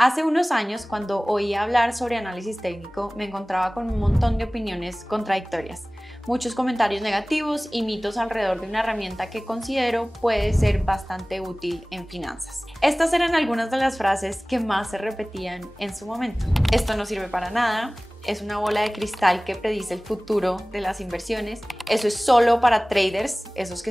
Hace unos años, cuando oía hablar sobre análisis técnico, me encontraba con un montón de opiniones contradictorias, muchos comentarios negativos y mitos alrededor de una herramienta que considero puede ser bastante útil en finanzas. Estas eran algunas de las frases que más se repetían en su momento. Esto no sirve para nada, es una bola de cristal que predice el futuro de las inversiones. Eso es solo para traders, esos que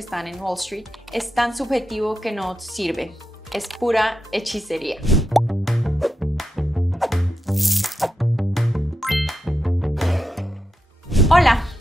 están en Wall Street. Es tan subjetivo que no sirve. Es pura hechicería.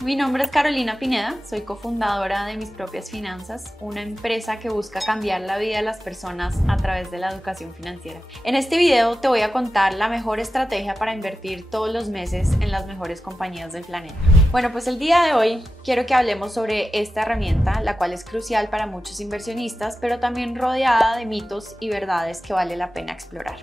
Mi nombre es Carolina Pineda, soy cofundadora de Mis Propias Finanzas, una empresa que busca cambiar la vida de las personas a través de la educación financiera. En este video te voy a contar la mejor estrategia para invertir todos los meses en las mejores compañías del planeta. Bueno, pues el día de hoy quiero que hablemos sobre esta herramienta, la cual es crucial para muchos inversionistas, pero también rodeada de mitos y verdades que vale la pena explorar.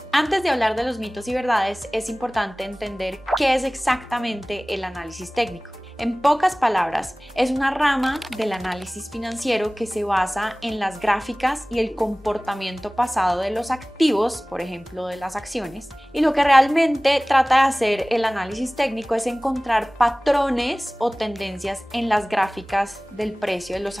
Antes de hablar de los mitos y verdades, es importante entender qué es exactamente el análisis técnico. En pocas palabras, es una rama del análisis financiero que se basa en las gráficas y el comportamiento pasado de los activos, por ejemplo, de las acciones. Y lo que realmente trata de hacer el análisis técnico es encontrar patrones o tendencias en las gráficas del precio de los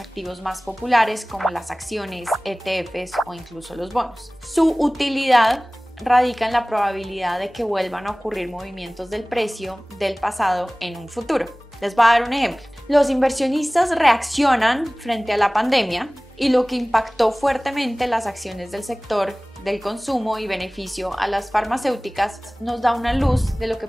activos más populares, como las acciones, ETFs o incluso los bonos. Su utilidad radica en la probabilidad de que vuelvan a ocurrir movimientos del precio del pasado en un futuro. Les voy a dar un ejemplo. Los inversionistas reaccionan frente a la pandemia y lo que impactó fuertemente las acciones del sector del consumo y beneficio a las farmacéuticas nos da una luz de lo que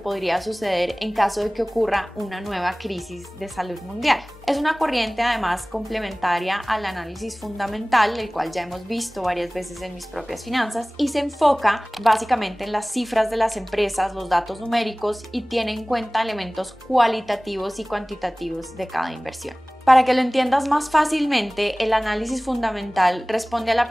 podría suceder en caso de que ocurra una nueva crisis de salud mundial. Es una corriente además complementaria al análisis fundamental, el cual ya hemos visto varias veces en mis propias finanzas, y se enfoca básicamente en las cifras de las empresas, los datos numéricos y tiene en cuenta elementos cualitativos y cuantitativos de cada inversión. Para que lo entiendas más fácilmente, el análisis fundamental responde a la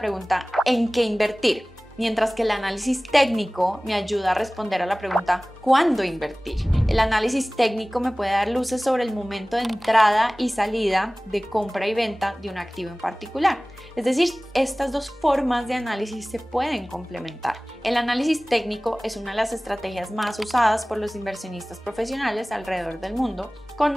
pregunta ¿en qué invertir? Mientras que el análisis técnico me ayuda a responder a la pregunta ¿cuándo invertir? El análisis técnico me puede dar luces sobre el momento de entrada y salida de compra y venta de un activo en particular. Es decir, estas dos formas de análisis se pueden complementar. El análisis técnico es una de las estrategias más usadas por los inversionistas profesionales alrededor del mundo, con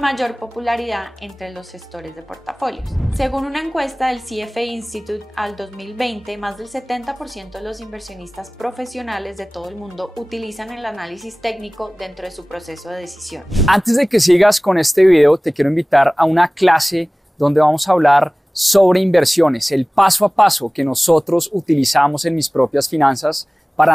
mayor popularidad entre los gestores de portafolios. Según una encuesta del CFA Institute al 2020, más del 70% de los inversionistas profesionales de todo el mundo utilizan el análisis técnico dentro de su proceso de decisión. Antes de que sigas con este video, te quiero invitar a una clase donde vamos a hablar sobre inversiones, el paso a paso que nosotros utilizamos en mis propias finanzas para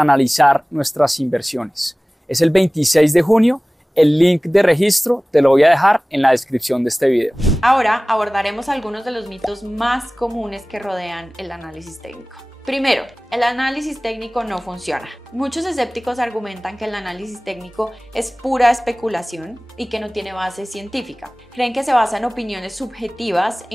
analizar nuestras inversiones. Es el 26 de junio. El link de registro te lo voy a dejar en la descripción de este video. Ahora abordaremos algunos de los mitos más comunes que rodean el análisis técnico. Primero, el análisis técnico no funciona. Muchos escépticos argumentan que el análisis técnico es pura especulación y que no tiene base científica. Creen que se basa en opiniones subjetivas e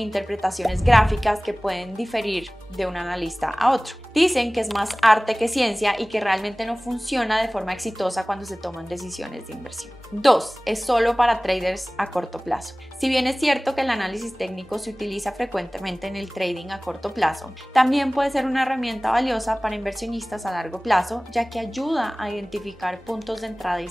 interpretaciones gráficas que pueden diferir de un analista a otro. Dicen que es más arte que ciencia y que realmente no funciona de forma exitosa cuando se toman decisiones de inversión. 2. Es solo para traders a corto plazo. Si bien es cierto que el análisis técnico se utiliza frecuentemente en el trading a corto plazo, también puede ser una herramienta valiosa para inversionistas a largo plazo, ya que ayuda a identificar puntos de entrada y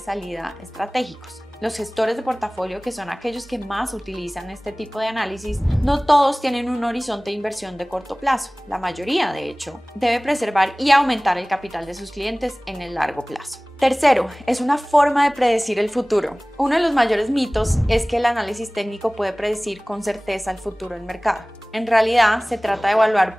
salida estratégicos. Los gestores de portafolio, que son aquellos que más utilizan este tipo de análisis, no todos tienen un horizonte de inversión de corto plazo. La mayoría, de hecho, debe preservar y aumentar el capital de sus clientes en el largo plazo. Tercero, es una forma de predecir el futuro. Uno de los mayores mitos es que el análisis técnico puede predecir con certeza el futuro del mercado. En realidad, se trata de evaluar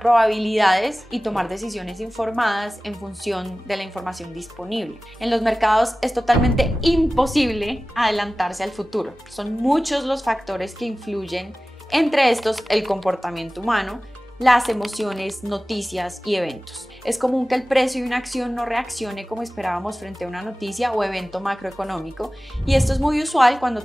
probabilidades y tomar decisiones informadas en función de la información disponible. En los mercados es totalmente imposible adelantarse al futuro. Son muchos los factores que influyen, entre estos el comportamiento humano, las emociones, noticias y eventos. Es común que el precio de una acción no reaccione como esperábamos frente a una noticia o evento macroeconómico y esto es muy usual cuando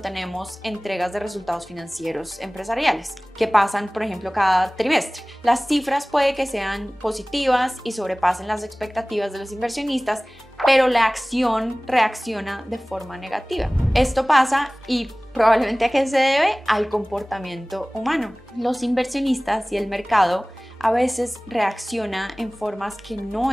tenemos entregas de resultados financieros empresariales que pasan, por ejemplo, cada trimestre. Las cifras puede que sean positivas y sobrepasen las expectativas de los inversionistas, pero la acción reacciona de forma negativa. Esto pasa y probablemente a qué se debe al comportamiento humano. Los inversionistas y el mercado a veces reacciona en formas que no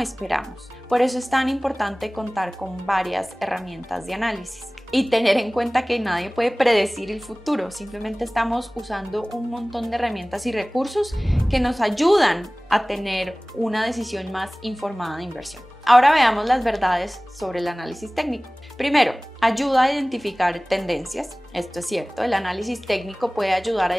esperamos. Por eso es tan importante contar con varias herramientas de análisis y tener en cuenta que nadie puede predecir el futuro, simplemente estamos usando un montón de herramientas y recursos que nos ayudan a tener una decisión más informada de inversión. Ahora veamos las verdades sobre el análisis técnico. Primero, ayuda a identificar tendencias. Esto es cierto, el análisis técnico puede ayudar a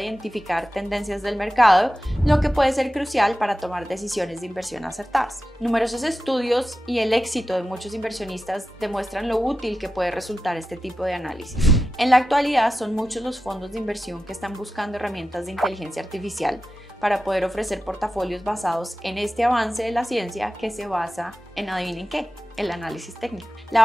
identificar tendencias del mercado, lo que puede ser crucial para tomar decisiones de inversión acertadas. Numerosos estudios y el éxito de muchos inversionistas demuestran lo útil que puede resultar este tipo de análisis. En la actualidad son muchos los fondos de inversión que están buscando herramientas de inteligencia artificial para poder ofrecer portafolios basados en este avance de la ciencia que se basa en adivinen qué, el análisis técnico. La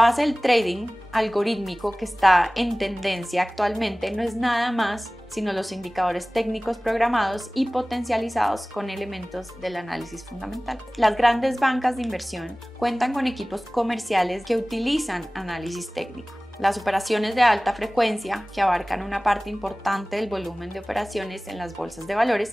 base del trading algorítmico que está en tendencia actualmente no es nada más sino los indicadores técnicos programados y potencializados con elementos del análisis fundamental. Las grandes bancas de inversión cuentan con equipos comerciales que utilizan análisis técnico. Las operaciones de alta frecuencia, que abarcan una parte importante del volumen de operaciones en las bolsas de valores,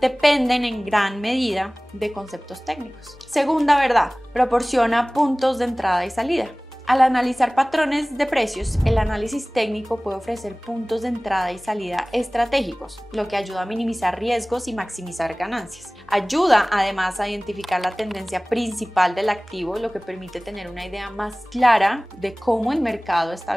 dependen en gran medida de conceptos técnicos. Segunda verdad, proporciona puntos de entrada y salida. Al analizar patrones de precios, el análisis técnico puede ofrecer puntos de entrada y salida estratégicos, lo que ayuda a minimizar riesgos y maximizar ganancias. Ayuda además a identificar la tendencia principal del activo, lo que permite tener una idea más clara de cómo el mercado está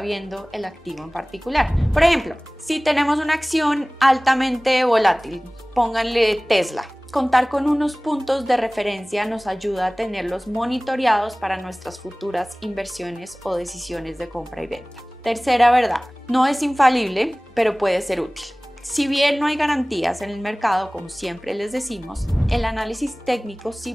viendo el activo en particular. Por ejemplo, si tenemos una acción altamente volátil, pónganle Tesla, Contar con unos puntos de referencia nos ayuda a tenerlos monitoreados para nuestras futuras inversiones o decisiones de compra y venta. Tercera verdad, no es infalible, pero puede ser útil. Si bien no hay garantías en el mercado, como siempre les decimos, el análisis técnico sí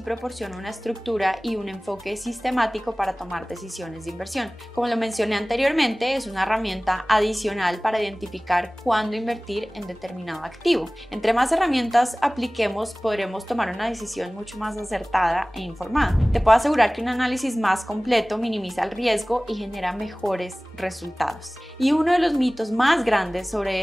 proporciona una estructura y un enfoque sistemático para tomar decisiones de inversión. Como lo mencioné anteriormente, es una herramienta adicional para identificar cuándo invertir en determinado activo. Entre más herramientas apliquemos, podremos tomar una decisión mucho más acertada e informada. Te puedo asegurar que un análisis más completo minimiza el riesgo y genera mejores resultados. Y uno de los mitos más grandes sobre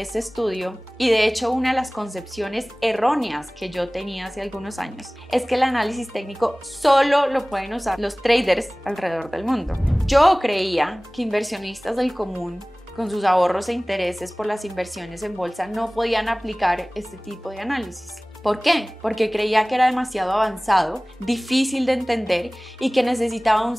este estudio y de hecho, una de las concepciones erróneas que yo tenía hace algunos años es que el análisis técnico solo lo pueden usar los traders alrededor del mundo. Yo creía que inversionistas del común con sus ahorros e intereses por las inversiones en bolsa no podían aplicar este tipo de análisis. ¿Por qué? Porque creía que era demasiado avanzado, difícil de entender y que necesitaba un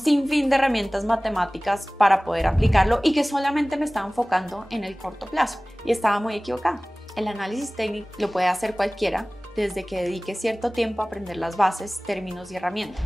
sinfín de herramientas matemáticas para poder aplicarlo y que solamente me estaba enfocando en el corto plazo. Y estaba muy equivocada. El análisis técnico lo puede hacer cualquiera desde que dedique cierto tiempo a aprender las bases, términos y herramientas.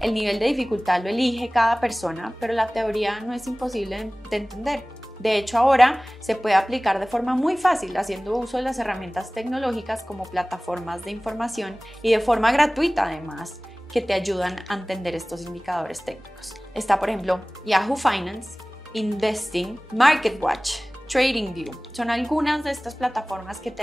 El nivel de dificultad lo elige cada persona, pero la teoría no es imposible de entender. De hecho, ahora se puede aplicar de forma muy fácil haciendo uso de las herramientas tecnológicas como plataformas de información y de forma gratuita además, que te ayudan a entender estos indicadores técnicos. Está, por ejemplo, Yahoo Finance, Investing, MarketWatch, TradingView. Son algunas de estas plataformas que te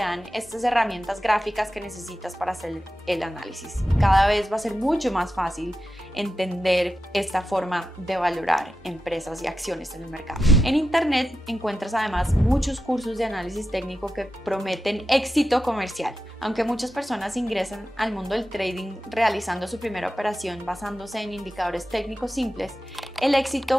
dan estas herramientas gráficas que necesitas para hacer el análisis. Cada vez va a ser mucho más fácil entender esta forma de valorar empresas y acciones en el mercado. En Internet encuentras además muchos cursos de análisis técnico que prometen éxito comercial. Aunque muchas personas ingresan al mundo del trading realizando su primera operación basándose en indicadores técnicos simples, el éxito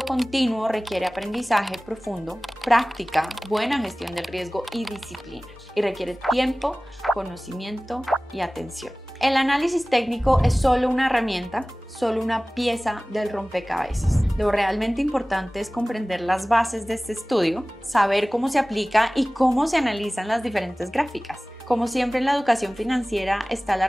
continuo requiere aprendizaje profundo, práctica, buena gestión del riesgo y disciplina. Y requiere tiempo, conocimiento y atención. El análisis técnico es solo una herramienta, solo una pieza del rompecabezas. Lo realmente importante es comprender las bases de este estudio, saber cómo se aplica y cómo se analizan las diferentes gráficas. Como siempre en la educación financiera está la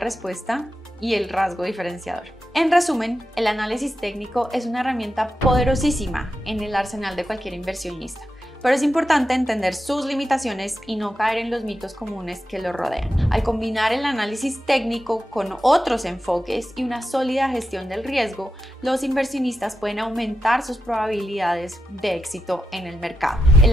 respuesta y el rasgo diferenciador. En resumen, el análisis técnico es una herramienta poderosísima en el arsenal de cualquier inversionista pero es importante entender sus limitaciones y no caer en los mitos comunes que lo rodean. Al combinar el análisis técnico con otros enfoques y una sólida gestión del riesgo, los inversionistas pueden aumentar sus probabilidades de éxito en el mercado. El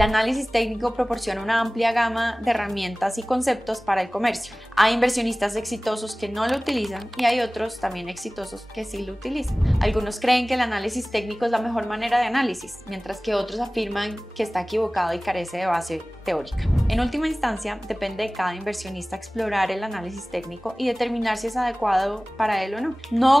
análisis técnico proporciona una amplia gama de herramientas y conceptos para el comercio. Hay inversionistas exitosos que no lo utilizan y hay otros también exitosos que sí lo utilizan. Algunos creen que el análisis técnico es la mejor manera de análisis, mientras que otros afirman que está equivocado equivocado y carece de base teórica. En última instancia, depende de cada inversionista explorar el análisis técnico y determinar si es adecuado para él o no. No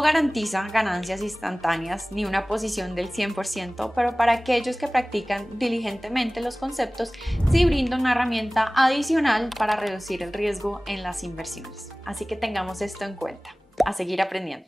garantiza ganancias instantáneas ni una posición del 100%, pero para aquellos que practican diligentemente los conceptos, sí brinda una herramienta adicional para reducir el riesgo en las inversiones. Así que tengamos esto en cuenta. A seguir aprendiendo.